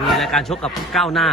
มีรายการชกกับก้าวหน้า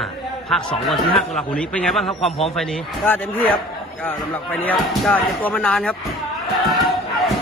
ภาค 2 วันที่5ตุลาคมนี้เป็นไงบ้างครับความพร้อมไฟล์นี้ก็เต็มที่ครับก็สำหรับไฟล์นี้ครับก็เก็บตัวมานานครับ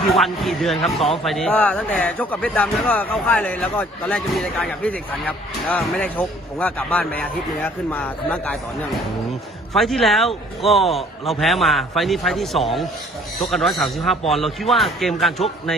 กี่วันกี่เดือนครับซ้อมไฟล์นี้ก็ตั้งแต่ชกกับเพชรดำแล้วก็เข้าค่ายเลยแล้วก็ตอนแรกจะมีรายการกับพี่เสกสรรครับก็ไม่ได้ชกผมก็กลับบ้านไปอาทิตย์หนึงก็ขึ้นมาทำร่างกายต่อเนื่องอืมไฟล์ที่แล้วก็เราแพ้มาไฟล์นี้ไฟล์ที่2ชกกัน135ปอนด์เราคิดว่าเกมการชกใน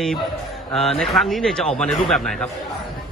เอ่อในครั้งนี้เนี่ยจะออกมาในรูปแบบไหนครับ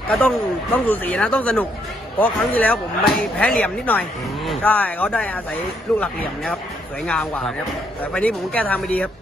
ก็ต้องต้องสูสีนะต้องสนุก เพราะครั้งที่แล้วผมไปแพ้เหลี่ยมนิดหน่อยอืม ใช่เขาได้อาศัยลูกหลักเหลี่ยมเนะครับสวยงามกว่าครับนะครับแต่ไฟล์นี้ผมแก้ทางไปดีครับ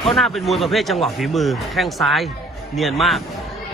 เขาหน้าเป็นมวยประเภทจังหวะฝีมือ แข้งซ้ายเนียนมาก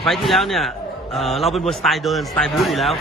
ไฟล์ที่แล้วเนี่ยเอ่อเราเป็นมวยสไตล์เดินสไตล์บู๊อยู่แล้ว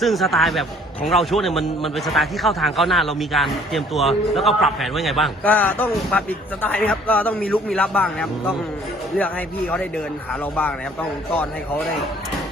ซึ่งสไตล์แบบ ของเราโชว์เนี่ยมันมันเป็นสไตล์ที่เข้าทางเข้าหน้าเรามีการเตรียมตัว แล้วก็ปรับแผนไว้ไงบ้าง ก็ต้องปรับอีกสไตล์นะครับ ก็ต้องมีลุกมีรับบ้างนะครับอืมต้องเลือกให้พี่เขาได้เดินหาเราบ้างนะครับ ต้องต้อนให้เขาได้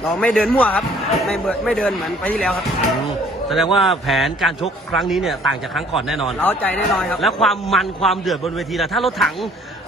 เราไม่เดินมั่วครับ ไม่เบิดไม่เดินเหมือนไปที่แล้วครับอืมแสดงว่าแผนการชกครั้งนี้เนี่ยต่างจากครั้งก่อนแน่นอน เราใจแน่นอนครับ แล้วความมันความเดือดบนเวทีล่ะถ้ารถถัง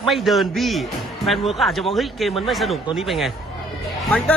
ไม่เดินบี้แฟนมวยก็อาจจะมองเฮ้ยเกมมันไม่สนุกตัวนี้เป็นไง มันก็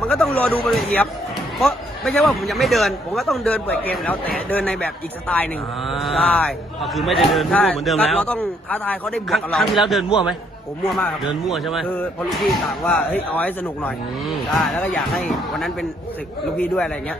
มันก็ต้องรอดูบนเวทีครับ เพราะ ไม่ใช่ว่าผมจะไม่เดิน ผมก็ต้องเดินเปิดเกมแล้วแต่เดินในแบบอีกสไตล์หนึ่งอ่า ใช่ก็คือไม่ได้เดินมั่วเหมือนเดิมแล้วเราต้องท้าทายเขาได้บควรั้กงกับคเรารั้งที่แล้วเดินมั่วไหมผมมั่วมากครับเดินมั่วใช่ไหม คือพอลูกพี่สั่งว่าเฮ้ยเอาให้สนุกหน่อยอืมได้แล้วก็อยากให้วันนั้นเป็นศึกลูกพี่ด้วยอะไรเงี้ย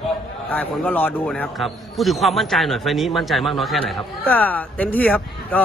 ใช่คนก็รอดูนะครับ ครับพูดถึงความมั่นใจหน่อยไฟล์นี้มั่นใจมากน้อยแค่ไหนครับ ก็เต็มที่ครับก็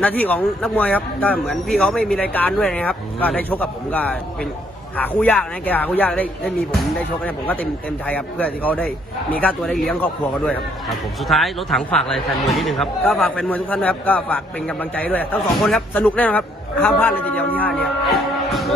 หน้าที่ของนักมวยครับก็เหมือนพี่เขาไม่มีรายการด้วยนะครับ อืม ก็ได้ชกกับผมก็เป็น หาคู่ยากนะแกหาคู่ยากได้ได้มีผมได้ชกเนี่ยผมก็เต็มเต็มใจครับเพื่อที่เขาได้มีค่าตัวได้เลี้ยงครอบครัวเขาด้วยครับครับผมสุดท้ายรถถังฝากอะไรแฟนมวยนิดนึงครับก็ฝากเป็นมวยทุกท่านนะครับก็ฝากเป็นกำลังใจด้วยทั้งสองคนครับสนุกแน่นอนครับห้ามพลาดเลยทีเดียววันที่ห้าเนี่ยครั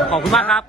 บขอบคุณมากครับ